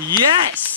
Yes!